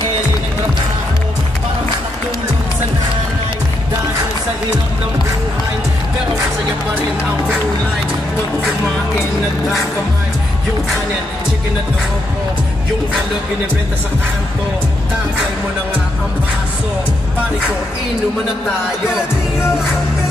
Eli nagtrabaho para makatulong sa nanay. Dahil sa hirap ng buhay. Pero masaya pa rin ang kulay Pag kumain nagkakamay Yung kanin, chicken na adobo Yung halo binibenta sa kanto Tagay mo na nga ang baso Pari ko, inuman na tayo. Filipino, Filipino,